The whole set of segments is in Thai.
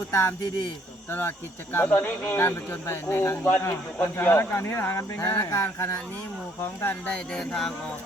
ผู้ตามที่ดีตลอดกิจกรรมแล้วตอนนี้มีการประจนไปครูในครั้งวานี้ทิตอยู่คนสเดียวถานการณ์นี้สถานการณ์เป็นสไงถานการณ์ขณะนี้หมู่ของท่านได้เดินทางออก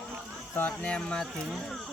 สอดแนมมาถึง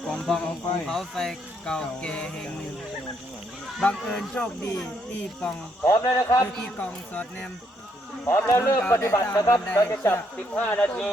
กองบ้องภูภูเขาไฟเขาไฟเก่าแก่แห่งหนึ่งบังเอิญโชคดีที่ปองพร้อมแล้วนะครับ ที่กองสอดแนมพร้อมแล้วเริ่มปฏิบัตินะครับเราจะจับ 15 นาที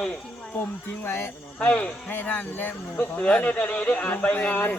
ปมทิ้งไว้ให้ให้ท่านและหมู่ลูกของเสือท่านเนตรลีได้อ่านใบงาน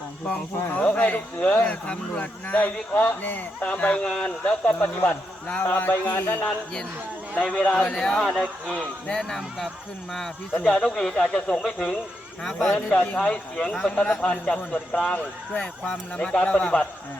กองภูกองเขาภูไฟเขาแล้วไฟให้ลูกเสือ และตำรวจน้ำได้วิเคราะห์และตามใบงานแล้วก็ปฏิบัติ ลาตามวาใบงานนั้นเย็นๆในเวลา 15 นาทีและนำกลับขึ้นมาพิสัสูญจญาณน์ลูกหวีดอาจจะส่งไม่ถึงหาเพข้อราะฉะนั้นเท็จจะจริงใช้เสียงประชาสัมพันธ์จากส่วนกลาง ด้วยความระในมัดการระปวัฏิงบัติอ่า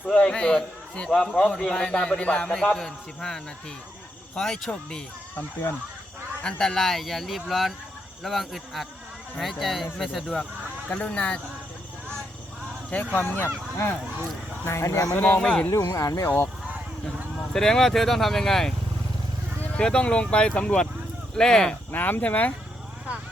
เพื่อให้เกิดเสร็จความพร้อมทุกดีนในการปฏิบัติภยในนะครับเวลาไม่เกิน 15 นาที ขอให้โชคดี คำเตือน อันตรายอย่ารีบร้อน ระวังอึดอัด หายใจไม่สะดวก กรุณา ใช้ความเงียบอ่าในอันเนี้ยมันมองไม่เห็นรูปมันอ่านไม่ออก แสดงว่าเธอต้องทำยังไง เธอต้องลงไปสำรวจแร่น้ำใช่ไหม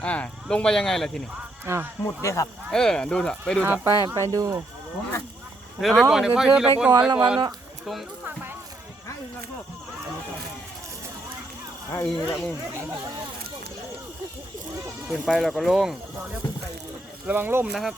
อ่า ลงไปยังไงล่ะทีนี้ อะหมุดด้วยครับเออ ดูเถอะไปดูเถเอาอะไปไปดูเธอไปก่อนเอาเดี๋ยวค่อยเธอทีละไปคนก่อนไปละก่วัอนนเนอะตรงอะอีแล้วนี่ขึ้นไปแล้วก็ลง ระวังล่มนะครับ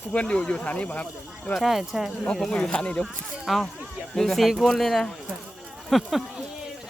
ผู้เพื่อนอยู่อยู่ฐานนี้ป่ะครับหรือว่าใช่ใช่อ๋อผมก็อยู่ฐานนี้เดี๋ยว เอาอยู่สี่คนเลยนะ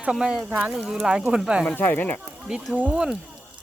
ทำไมฐานนี่อยู่หลายคนไปมันใช่ไหมเนี่ยบิทูน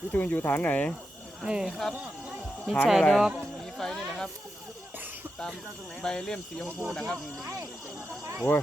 พี่ทูนอยู่ฐานไหน เออครับมีชายดอกมีไฟนี่นะครับ ตามใบเลี่ยมสีชมพูนะครับโอ้ย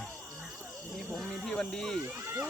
มีผมมีพี่วันดี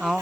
เอา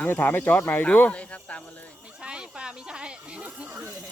มึงถามไอ้จอร์ดใหม่ดูเลยครับตามมาเลย ไม่ใช่ป้าไม่ใช่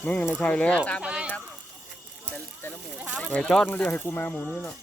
มึงไม่ใช่แล้ว ตามมาเลยครับ แต่แต่ละหมู่ไอ้จอร์ดมันเรียกให้กูมาหมู่นี้เนาะ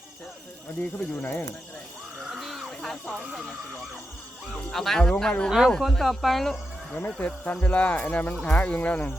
วันดีเขาไปอยู่ไหนน่ะวันนี้อยู่ฐานสองใช่ไหมเอามาเอาลงมาลงเอาเร็วคนต่อไปลูกเดี๋ยวไม่เสร็จทันเวลาไอ้นั่นมันหาอึงแล้วนั่น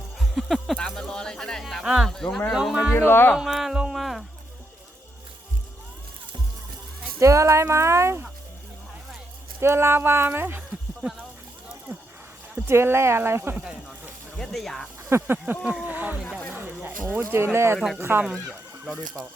ตามมารอเลยก็ได้ตามอะลงมาลลงงมามายืนลูรกอลงมาลงมา เจออะไรไหมเจอลาวาไหมเจอแร่อะไรไหม เก็ตได้ยาโอ้เจอแร่ทองคเราดูเปล่าำ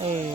เออ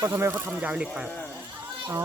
ก็ทำไมเขาทำยาวเหล็กไปเอา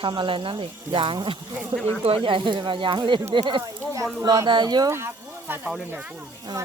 ทำอะไรนั่นเลยยาง ยิงตัวใหญ่เลยมายางเล็กดิรอได้อยู่ใครเป่าเล่นไหนกูเออ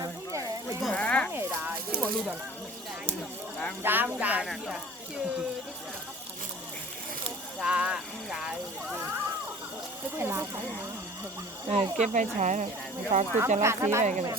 เออเก็บไปใช้เลยฝากกูจะรักสีไปกันเลย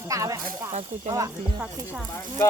ฝากกูจะรักสีก็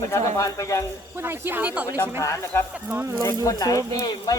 ประชาสัมพันธ์ไปยังคุณไทยคลิปนี้ต่อไปเลยใช่ไหมนะครับลเด็งกยูคนไหนทูบที่ไม่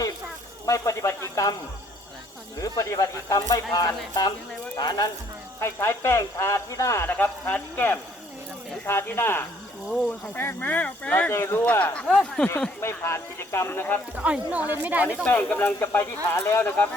ไม่ปฏิบัติกรรม หรือปฏิบัติกรรมไม่ผ่านตามฐานนั้น ให้ใช้แป้งทาที่หน้านะครับทาที่แก้มหรือทาที่หน้าแป้งแม่เอาแป้เราจะรู้ว่าไม่ผ่านกิจกรรมนะครับตอนนี้แป้งกำลังจะไปที่ฐานแล้วนะครับ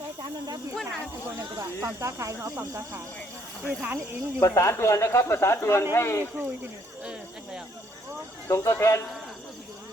ฝั่งตาขายเขาฝั่งตาขายคือฐานเองอยู่ประสานด่วนนะครับ ประสานด่วนให้ครูที่นี่เออจังแล้วส่งตัวแทน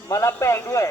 มารับแป้งด้วย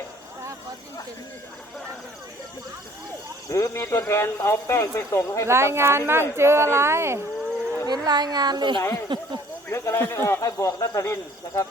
หรือมีตัวแทนเอาแป้งไปส่งให้ประรายจำงานฐมั่งด้วยเจออะไรเห็นรายงานตเลรงยไหนนึกอะไรไม่ออกให้บอกนัทรินทร์นะครับ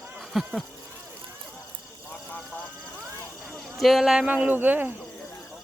เจออะไรมั่งลูกเอ้ย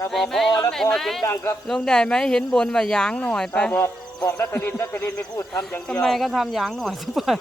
ถ้าบอกพอแล้วพอเสียงดังครับลงได้ไหมเห็นบนว่ายางหน่อยไป ถ้าบอกบอกนัทรินทร์นัทรินทร์ไม่พูดทำอย่างเดีทำยวไมก็ทำยางหน่อยทุกคน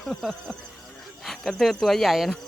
กระเตือตัวใหญ่นะ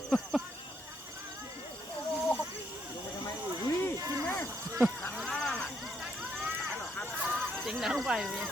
จริงนะไปเว้ย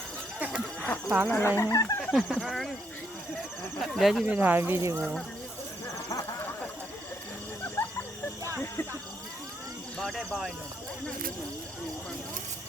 ถามอะไรฮะเดี๋ยวจะไปถ่ายวิดีโอ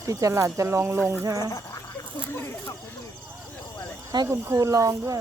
พี่จลัดจะลองลงใช่ไหมให้คุณครูลองด้วย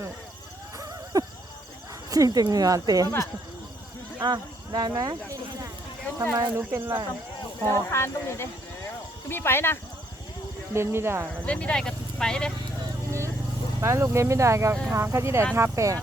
จริงจะเหงื่อเต็มอะ ได้ไหมทำไมหนูเป็นไรพอทานตรงนี้เด้ก็มีไปนะเรียนไม่ได้ เล่นไม่ได้ก็ไปเด้ไปลูกเรียนไม่ได้กับทางเขาที่ได้ทาแปะ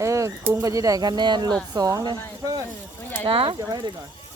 เออกรุงก็จะได้คะแนนหลบสองเลยเพื่อนตัวใหญ่นะ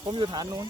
ผมอยู่ฐานนู้น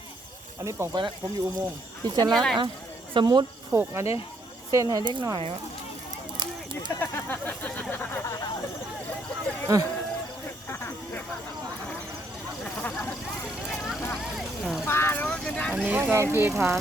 อันนี้ป่องไปแล้วผมอยู่อุโมงค์พิจารณาอะสมุดผูกอะเด้เส้นให้เล็กหน่อยวะอันนี้ก็คือฐาน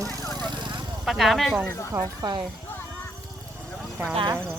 ปากกาแม่ ของเขาไฟปากกาได้เหรอ